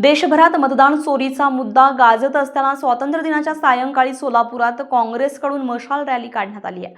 देशभरात मतदान चोरीचा मुद्दा गाजत असताना स्वातंत्र्य दिनाच्या सायंकाळी सोलापुरात काँग्रेसकडून मशाल रॅली काढण्यात आली आहे.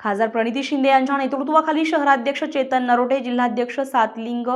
खासदार प्रणिती शिंदे यांच्या नेतृत्वाखाली शहराध्यक्ष चेतन नरोटे जिल्हाध्यक्ष सातलिंग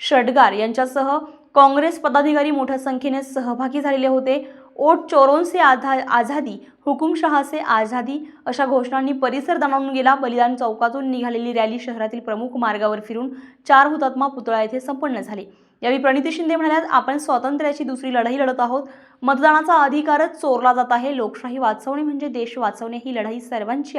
षडगार यांच्यासह काँग्रेस पदाधिकारी मोठ्या संख्येने सहभागी झालेले होते. ओट चोरों से आधा आझादी हुकुमशहाचे आझादी अशा घोषणांनी परिसर दणावून गेला. बलिदान चौकातून निघालेली रॅली शहरातील प्रमुख मार्गावर फिरून चार हुतात्मा पुतळा येथे संपन्न झाली. यावेळी प्रणिती शिंदे म्हणाल्यात आपण स्वातंत्र्याची दुसरी लढाई लढत आहोत. मतदानाचा अधिकारच चोरला जात आहे. लोकशाही वाचवणे म्हणजे देश वाचवणे ही लढाई सर्वांची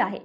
आहे.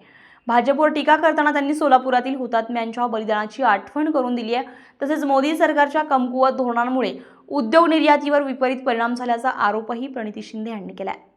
भाजपवर टीका करताना त्यांनी सोलापुरातील हुतात्म्यांच्या बलिदानाची आठवण करून दिली आहे. तसेच मोदी सरकारच्या कमकुवत धोरणांमुळे उद्योग निर्यातीवर विपरीत परिणाम झाल्याचा आरोपही प्रणिती शिंदे यांनी केला आहे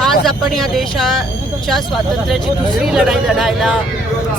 आज आपण या देशाच्या स्वातंत्र्याची दुसरी लढाई लढायला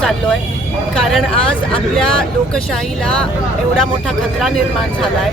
चाललोय. कारण आज आपल्या लोकशाहीला एवढा मोठा खतरा निर्माण झालाय.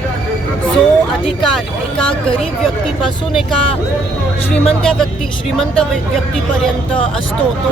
जो अधिकार एका गरीब व्यक्तीपासून एका श्रीमंत व्यक्ती श्रीमंत व्य- व्यक्तीपर्यंत असतो तो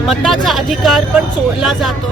मताचा अधिकार पण चोरला जातो.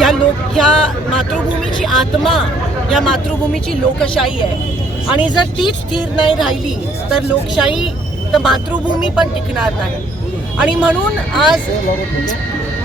या लोक ह्या मातृभूमीची आत्मा या मातृभूमीची लोकशाही आहे. आणि जर तीच स्थिर नाही राहिली तर लोकशाही तर मातृभूमी पण टिकणार नाही. आणि म्हणून आज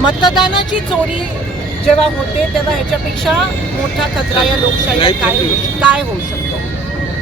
मतदानाची चोरी जेव्हा होते तेव्हा ह्याच्यापेक्षा मोठा खतरा या लोकशाहीला काय काय होऊ शकतो?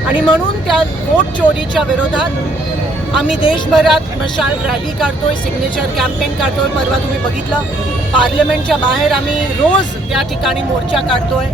आणि म्हणून त्या वोट चोरीच्या विरोधात आम्ही देशभरात मशाल रॅली काढतोय सिग्नेचर कॅम्पेन काढतोय. परवा तुम्ही बघितलं पार्लमेंटच्या बाहेर आम्ही रोज त्या ठिकाणी मोर्चा काढतोय.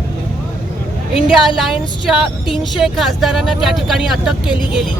इंडिया अलायन्सच्या तीनशे खासदारांना त्या ठिकाणी अटक केली गेली.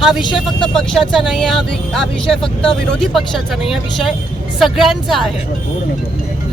हा विषय फक्त पक्षाचा नाही आहे हा वि- हा विषय फक्त विरोधी पक्षाचा नाही हा विषय सगळ्यांचा आहे.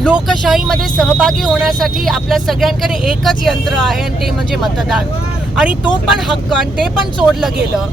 लोकशाहीमध्ये सहभागी होण्यासाठी आपल्या सगळ्यांकडे एकच यंत्र आहे आणि ते म्हणजे मतदान. आणि तो पण हक्क आणि ते पण चोरलं गेलं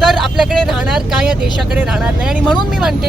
तर आपल्याकडे राहणार काय या देशाकडे राहणार नाही. आणि म्हणून मी म्हणते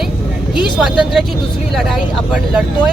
ही स्वातंत्र्याची दुसरी लढाई आपण लढतोय.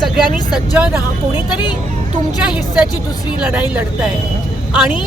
सगळ्यांनी सज्ज राहा. कोणीतरी तुमच्या हिस्स्याची दुसरी लढाई लढताय आहे. आणि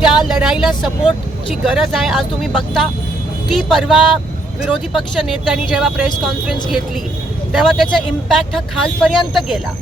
त्या लढाईला सपोर्टची गरज आहे. आज तुम्ही बघता की परवा विरोधी पक्ष नेत्यांनी जेव्हा प्रेस कॉन्फरन्स घेतली तेव्हा त्याचा इम्पॅक्ट हा खालपर्यंत गेला.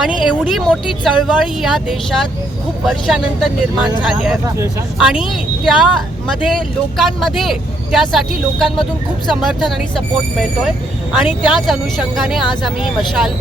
आणि एवढी मोठी चळवळ ही या देशात खूप वर्षानंतर निर्माण झाली आहे. आणि त्यामध्ये लोकांमध्ये त्यासाठी लोकांमधून खूप समर्थन आणि सपोर्ट मिळतोय. आणि त्याच अनुषंगाने आज आम्ही मशाल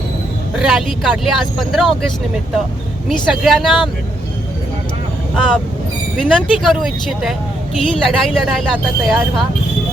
रॅली काढली आज पंधरा ऑगस्ट निमित्त. मी सगळ्यांना विनंती करू इच्छिते की ही लढाई लढायला आता तयार व्हा.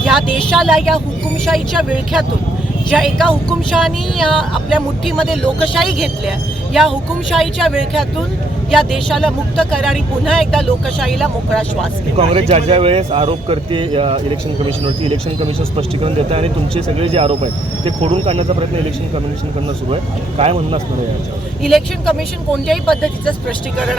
या देशाला या हुकुमशाहीच्या विळख्यातून ज्या एका हुकुमशहानी आपल्या मुठ्ठीमध्ये लोकशाही घेतल्या या हुकुमशाहीच्या विळख्यातून या देशाला मुक्त करा आणि पुन्हा एकदा लोकशाहीला मोकळा श्वास काँग्रेस ज्या ज्या वेळेस आरोप करते इलेक्शन कमिशनवरती इलेक्शन कमिशन स्पष्टीकरण देतं आणि तुमचे सगळे जे आरोप आहेत ते खोडून काढण्याचा प्रयत्न इलेक्शन कमिशन करणं सुरू आहे. काय म्हणणं असणार आहे इलेक्शन कमिशन कोणत्याही पद्धतीचं स्पष्टीकरण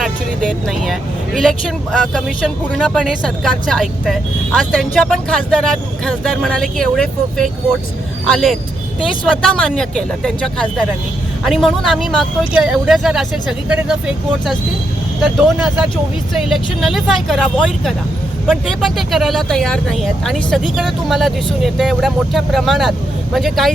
ॲक्च्युली देत नाही आहे. इलेक्शन कमिशन पूर्णपणे सरकारचं ऐकतं आहे आज त्यांच्या पण खासदारात खासदार म्हणाले की एवढे फेक वोट्स आलेत. ते स्वतः मान्य केलं त्यांच्या खासदारांनी. आणि म्हणून आम्ही मागतोय की एवढं जर असेल सगळीकडे जर फेक वोट्स असतील तर दोन हजार चोवीसचं इलेक्शन नलिफाय करा अवॉइड करा. पण ते पण ते करायला तयार नाही आहेत आणि सगळीकडे तुम्हाला दिसून येतं एवढ्या मोठ्या प्रमाणात. म्हणजे काही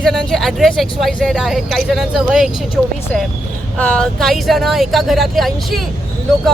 जणांचे ॲड्रेस एक्स वाय झेड आहेत काही जणांचं वय एकशे चोवीस आहे. काही जण एका घरातले ऐंशी लोक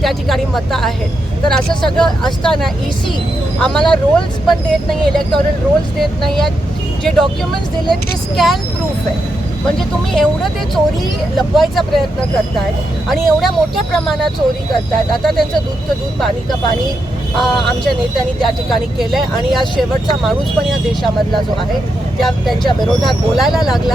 त्या ठिकाणी मतं आहेत. तर असं सगळं असताना ई सी आम्हाला रोल्स पण देत नाही इलेक्टॉरल रोल्स देत नाही आहेत जे डॉक्युमेंट्स दिले ते स्कॅन प्रूफ आहे. म्हणजे तुम्ही एवढं ते चोरी लपवायचा प्रयत्न करताय आणि एवढ्या मोठ्या प्रमाणात चोरी करतायत. आता त्यांचं दूधचं दूध पाणी का पाणी आमच्या नेत्यांनी त्या ठिकाणी केलं आहे आणि आज शेवटचा माणूस पण या देशामधला जो आहे त्या त्यांच्या विरोधात बोलायला लागला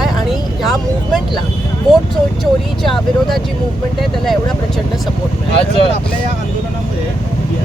आहे आणि ह्या मुवमेंटला वोट चो चोरीच्या विरोधात जी मुवमेंट आहे त्याला एवढा प्रचंड सपोर्ट मिळाला. आपल्या या आंदोलनामुळे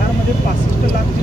बिहारमध्ये पासष्ट लाख जी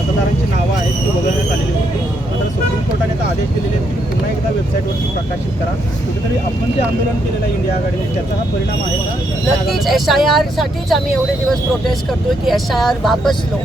मतदारांची नावं आहेत ती वगळण्यात आलेली होती. मात्र सुप्रीम कोर्टाने आता आदेश दिलेले आहेत की पुन्हा एकदा वेबसाईटवरती प्रकाशित करा. कुठेतरी आपण जे आंदोलन केलेलं आहे इंडिया आघाडीने त्याचा हा परिणाम आहे का? नक्कीच. एस आय आरसाठीच आम्ही एवढे दिवस प्रोटेस्ट करतोय की एस आय आर वापस लो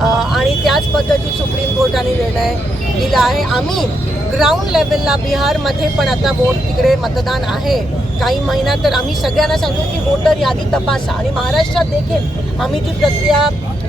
आणि त्याच पद्धतीत सुप्रीम कोर्टाने निर्णय दिला आहे. आम्ही ग्राउंड लेवलला बिहारमध्ये पण आता वोट तिकडे मतदान आहे. काही महिना तर आम्ही सगळ्यांना सांगतो की वोटर यादी तपासा. आणि महाराष्ट्रात देखील आम्ही ती प्रक्रिया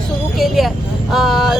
सुरू केली आहे.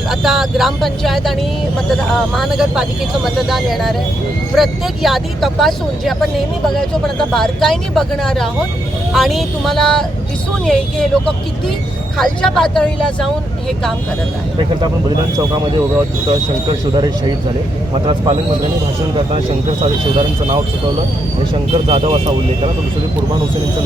आता ग्रामपंचायत आणि मतदा महानगरपालिकेचं मतदान येणार आहे. प्रत्येक यादी तपासून जे आपण नेहमी बघायचो पण आता बारकाईने बघणार आहोत आणि तुम्हाला दिसून येईल की हे लोक किती खालच्या पातळीला जाऊन हे काम करत आहे. त्याकरता आपण बलिदान चौकामध्ये उभे आहोत तिथं शंकर शिवदारे शहीद झाले. मात्र आज पालकमंत्र्यांनी भाषण करताना शंकर शिवदारेंचं नाव चुकवलं आणि शंकर जाधव असा उल्लेख केला. तर दुसरे कुर्बान हुसेन यांचं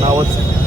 नावच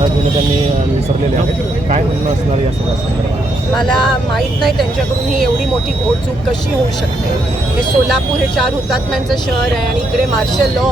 घेणं त्यांनी विसरलेले आहे काय म्हणणं असणार या सगळ्या संदर्भात? मला माहीत नाही त्यांच्याकडून ही एवढी मोठी घोडचूक कशी होऊ शकते. हे सोलापूर हे चार हुतात्म्यांचं शहर आहे आणि इकडे मार्शल लॉ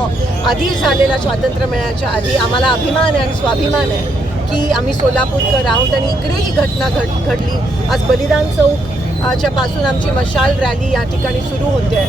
आधी झालेला स्वातंत्र्य मिळण्याच्या आधी आम्हाला अभिमान आहे आणि स्वाभिमान आहे. की आम्ही सोलापूरकर आहोत आणि इकडे ही घटना घड घडली. आज बलिदान चौक च्या पासून आमची मशाल रॅली या ठिकाणी सुरू होते.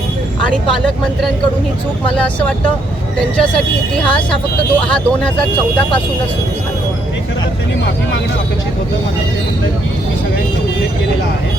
आणि पालकमंत्र्यांकडून ही चूक मला असं वाटतं त्यांच्यासाठी इतिहास हा फक्त दो हा दोन हजार चौदापासूनच सुरू झाला हे खरं तर त्यांनी माफी मागणं अपेक्षित होतं मात्र ते म्हणतात की मी सगळ्यांचा उल्लेख केलेला आहे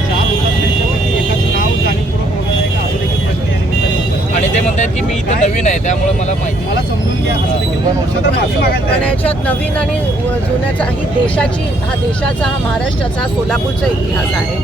चार हुतात्म्यांच्यापैकी एकाचं नाव जाणीवपूर्वक वगळलं आहे का असं देखील प्रश्न या निमित्ताने उपस्थित आणि ते म्हणतात की मी इथं नवीन आहे त्यामुळे मला माहिती. मला समजून घ्या असं देखील प्रश्न तर माफी मागायला तयार पण आहे. याच्यात नवीन आणि जुन्याचा ही देशाची हा देशाचा हा महाराष्ट्राचा हा सोलापूरचा इतिहास आहे.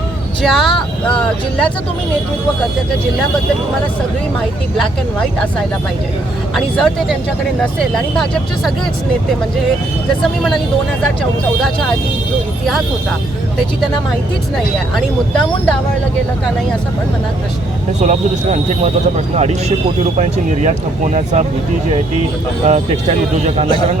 ज्या जिल्ह्याचं तुम्ही नेतृत्व करता त्या जिल्ह्याबद्दल तुम्हाला सगळी माहिती ब्लॅक अँड व्हाईट असायला पाहिजे आणि जर ते त्यांच्याकडे नसेल आणि भाजपचे सगळेच नेते म्हणजे जसं मी म्हणाली दोन हजार चौ चौदाच्या आधी जो इतिहास होता त्याची त्यांना माहितीच नाही आहे आणि मुद्दामून डावळलं गेलं का नाही असा पण मनात प्रश्न सोलापूर दृष्टीने आणखी एक महत्त्वाचा प्रश्न अडीचशे कोटी रुपयांची निर्यात थकवण्याचा भीती जी आहे ती टेक्स्टाईल उद्योजकांना. कारण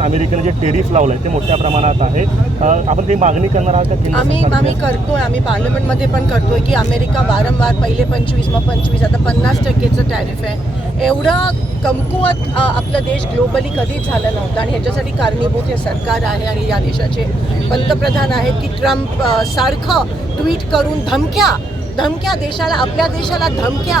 अमेरिकेने जे टेरिफ लावलं आहे ते मोठ्या प्रमाणात आहे आपण काही मागणी करणार आहात का आम्ही? आम्ही करतोय आम्ही पार्लमेंटमध्ये पण करतोय की अमेरिका वारंवार पहिले पंचवीस मग पंचवीस आता पन्नास टक्केचं टॅरिफ आहे. एवढं कमकुवत आपला आपलं देश ग्लोबली कधीच झालं नव्हतं आणि ह्याच्यासाठी कारणीभूत हे सरकार आहे आणि या देशाचे पंतप्रधान आहेत की ट्रम्प सारखं ट्विट करून धमक्या धमक्या देशाला आपल्या देशाला धमक्या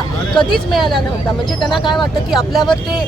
कधीच मिळाल्या नव्हत्या. म्हणजे त्यांना काय वाटतं की आपल्यावर ते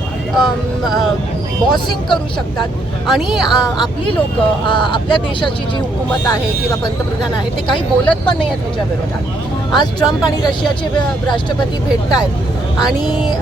बॉसिंग करू शकतात. आणि आपली लोक आपल्या देशाची जी हुकूमत आहे किंवा पंतप्रधान आहे ते काही बोलत पण नाही आहेत त्याच्या विरोधात. आज ट्रम्प आणि रशियाचे राष्ट्रपती भेटत आहेत आणि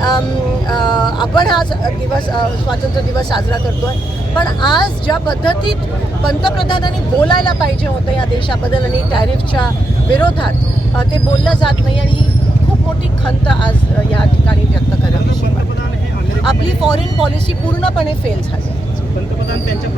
आपण आज दिवस स्वातंत्र्य दिवस साजरा करतोय. पण आज ज्या पद्धतीत पंतप्रधानांनी बोलायला पाहिजे होतं या देशाबद्दल आणि टॅरिफच्या विरोधात ते बोललं जात नाही आणि ही खूप मोठी खंत आज या ठिकाणी व्यक्त करावी. आपली फॉरेन पॉलिसी पूर्णपणे फेल झाली. पंतप्रधान त्यांच्या